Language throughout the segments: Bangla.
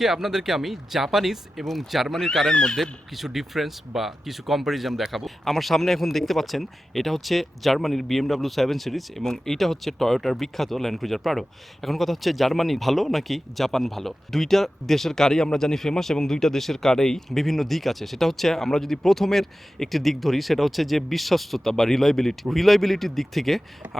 আজকে আপনাদেরকে আমি জাপানিজ এবং জার্মানির কারের মধ্যে কিছু ডিফারেন্স বা কিছু কম্প্যারিজম দেখাবো। আমার সামনে এখন দেখতে পাচ্ছেন, এটা হচ্ছে জার্মানির বিএমডাব্লিউ সেভেন সিরিজ এবং এইটা হচ্ছে টয়োটার বিখ্যাত ল্যান্ড ক্রুজার প্রাডো এখন কথা হচ্ছে জার্মানি ভালো নাকি জাপান ভালো? দুইটা দেশের কারই আমরা জানি ফেমাস এবং দুইটা দেশের কারেই বিভিন্ন দিক আছে। সেটা হচ্ছে আমরা যদি প্রথমের একটি দিক ধরি, সেটা হচ্ছে যে বিশ্বস্ততা বা রিলায়েবিলিটি রিলায়েবিলিটির দিক থেকে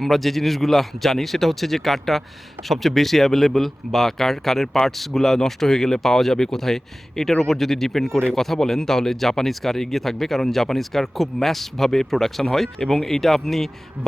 আমরা যে জিনিসগুলা জানি, সেটা হচ্ছে যে কারটা সবচেয়ে বেশি অ্যাভেলেবল বা কার, কারের পার্টসগুলো নষ্ট হয়ে গেলে পাওয়া যাবে কোথায়? এটার উপর যদি ডিপেন্ড করে কথা বলেন, তাহলে জাপানিজ কার এগিয়ে থাকবে, কারণ জাপানিজ কার খুব ম্যাসভাবে প্রোডাকশন হয় এবং এইটা আপনি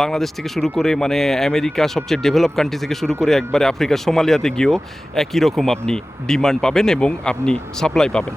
বাংলাদেশ থেকে শুরু করে মানে আমেরিকা সবচেয়ে ডেভেলপ কান্ট্রি থেকে শুরু করে একবারে আফ্রিকার সোমালিয়াতে গিয়েও একই রকম আপনি ডিমান্ড পাবেন এবং আপনি সাপ্লাই পাবেন,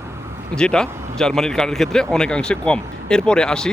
যেটা জার্মানির কারের ক্ষেত্রে অনেকাংশে কম। এরপরে আসি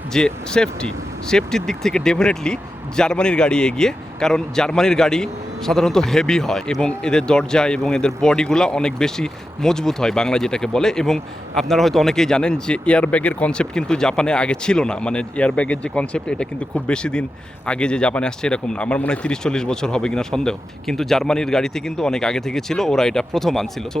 যে সেফটি সেফটির দিক থেকে ডেফিনেটলি জার্মানির গাড়ি এগিয়ে, কারণ জার্মানির গাড়ি সাধারণত হেভি হয় এবং এদের দরজা এবং এদের বডিগুলো অনেক বেশি মজবুত হয় বাংলা যেটাকে বলে এবং আপনারা হয়তো অনেকেই জানেন যে এয়ারব্যাগের কনসেপ্ট কিন্তু জাপানে আগে ছিল না। মানে এয়ারব্যাগের যে কনসেপ্ট এটা কিন্তু খুব বেশি দিন আগে যে জাপানে আসছে এরকম না। আমার মনে হয় তিরিশ চল্লিশ বছর হবে কিনা সন্দেহ। কিন্তু জার্মানির গাড়িতে কিন্তু অনেক আগে থেকে ছিল, ওরা এটা প্রথম আনছিল। তো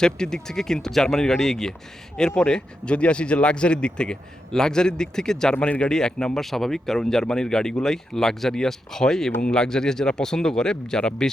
সেফটির দিক থেকে কিন্তু জার্মানির গাড়ি এগিয়ে। এরপরে যদি আসি যে লাক্সারির দিক থেকে লাক্সারির দিক থেকে জার্মানির গাড়ি এক নাম্বার স্বাভাবিক, কারণ জার্মানির গাড়িগুলাই লাক্সারিয়াস হয় এবং লাক্সারিয়াস যারা পছন্দ করে, যারা বেশি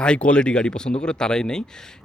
হাই কোয়ালিটি গাড়ি পছন্দ করে তারাই নেই।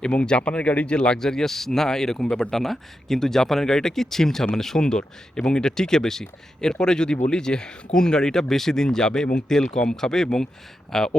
এবং জাপানের গাড়ি যে লাক্সারিয়াস না, এরকম ব্যাপারটা না, কিন্তু জাপানের গাড়িটা কি ছিমছাম মানে সুন্দর এবং এটা টিকে বেশি। এরপরে যদি বলি যে কোন গাড়িটা বেশি দিন যাবে এবং তেল কম খাবে এবং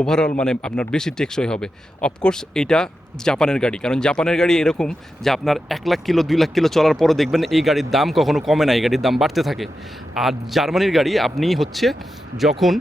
ওভারঅল মানে আপনার বেশি টেকসই হবে অফকোর্স এটা জাপানের গাড়ি। কারণ জাপানের গাড়ি এরকম যে আপনার এক লাখ কিলো, দুই লাখ কিলো চলার পরও দেখবেন এই গাড়ির দাম কখনো কমে না, এই গাড়ির দাম বাড়তে থাকে। আর জার্মানির গাড়ি আপনি হচ্ছে যখন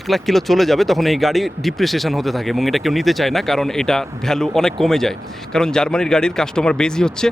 এক লাখ কিলো চলে যাবে, তখন এই গাড়ি ডিপ্রিসিয়েশন হতে থাকে এবং এটা কেউ নিতে চায় না, কারণ এটা ভ্যালু অনেক কমে যায়। কারণ জার্মানির গাড়ির কাস্টমার বেজই হচ্ছে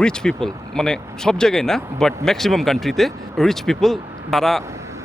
রিচ পিপল মানে সব জায়গায় না বাট ম্যাক্সিমাম কান্ট্রিতে রিচ পিপল তারা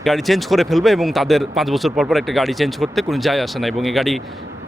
গাড়ি চেঞ্জ করে ফেলবে এবং তাদের পাঁচ বছর পর পর একটা গাড়ি চেঞ্জ করতে কোনো যায় আসে না এবং এই গাড়ি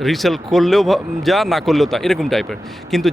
রিসেল করলেও যা, না করলেও তা, এরকম টাইপের কিন্তু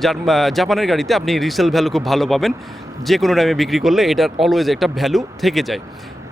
জাপানের গাড়িতে আপনি রিসেল ভ্যালু খুব ভালো পাবেন, যে কোনো টাইমে বিক্রি করলে এটার অলওয়েজ একটা ভ্যালু থেকে যায়।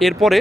এরপরে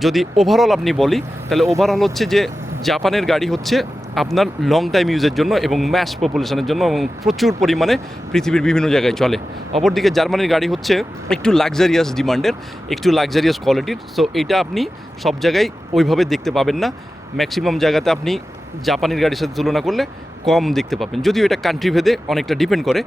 যদি ওভারঅল আপনি বলি, তাহলে ওভারঅল হচ্ছে যে জাপানের গাড়ি হচ্ছে আপনার লং টাইম ইউজের জন্য এবং ম্যাস পপুলেশনের জন্য এবং প্রচুর পরিমাণে পৃথিবীর বিভিন্ন জায়গায় চলে। অপরদিকে জার্মানির গাড়ি হচ্ছে একটু লাক্সারিয়াস ডিমান্ডের একটু লাক্সারিয়াস কোয়ালিটির সো এটা আপনি সব জায়গায় ওইভাবে দেখতে পাবেন না। ম্যাক্সিমাম জায়গাতে আপনি জাপানির গাড়ির সাথে তুলনা করলে কম দেখতে পাবেন। যদিও এটা কান্ট্রি ভেদে অনেকটা ডিপেন্ড করে।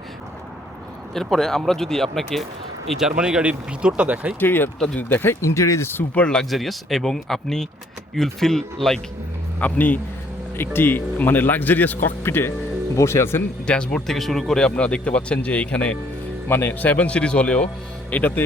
এরপরে আমরা যদি আপনাকে এই জার্মানি গাড়ির ভিতরটা দেখাই ইন্টেরিয়ারটা যদি দেখাই ইন্টেরিয়ার ইজ সুপার লাক্সারিয়াস এবং আপনি ইউল ফিল লাইক আপনি একটি মানে লাক্সারিয়াস ককপিটে বসে আছেন। ড্যাশবোর্ড থেকে শুরু করে আপনারা দেখতে পাচ্ছেন যে এইখানে মানে সেভেন সিরিজ হলেও এটাতে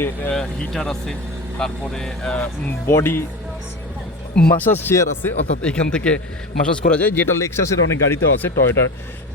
হিটার আছে, তারপরে বডি মাসাজ চেয়ার আছে, অর্থাৎ এখান থেকে মাসাজ করা যায়, যেটা লেক্সাসের অনেক গাড়িতেও আছে টয়োটার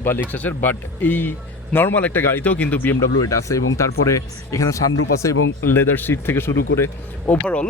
বা লেক্সাসের বাট এই নর্মাল একটা গাড়িতেও কিন্তু বিএমডাব্লিউ এটা আছে এবং তারপরে এখানে সানরুপ আছে এবং লেদার সিট থেকে শুরু করে ওভারঅল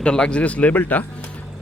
এটা লাক্সারিয়াস লেভেলটা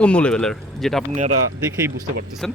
অন্য লেভেলের যেটা আপনারা দেখেই বুঝতে পারতেছেন।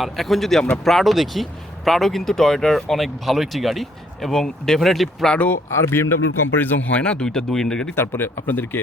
আর এখন যদি আমরা প্রাডো দেখি প্রাডো কিন্তু টয়োটার অনেক ভালো একটি গাড়ি এবং ডেফিনেটলি প্রাডো আর বিএমডাব্লিউর কম্পারিজম হয় না, দুইটা দুই এন্ডের গাড়ি। তারপরে আপনাদেরকে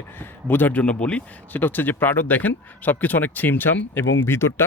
বোঝার জন্য বলি, সেটা হচ্ছে যে প্রাডো দেখেন সব কিছু অনেক ছিমছাম এবং ভিতরটা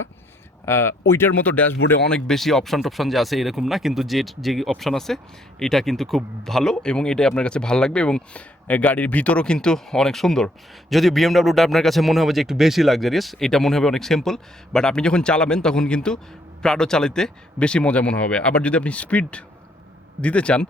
ওইটার মতো ড্যাশবোর্ডে অনেক বেশি অপশন টপশান যে আছে এরকম না, কিন্তু যে যে অপশান আছে, এটা কিন্তু খুব ভালো এবং এটাই আপনার কাছে ভালো লাগবে এবং গাড়ির ভিতরও কিন্তু অনেক সুন্দর। যদিও বিএমডাব্লিউটা আপনার কাছে মনে হবে যে একটু বেশি লাক্সারিয়াস এটা মনে হবে অনেক সিম্পল বাট আপনি যখন চালাবেন তখন কিন্তু প্রাডো চালাতে বেশি মজা মনে হবে। আবার যদি আপনি স্পিড দিতে চান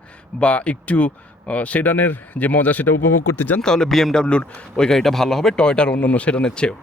বা একটু সেডানের যে মজা সেটা উপভোগ করতে চান, তাহলে বিএমডাব্লিউর ওই গাড়িটা ভালো হবে টয়টার অন্য অন্য সেডানের চেয়েও।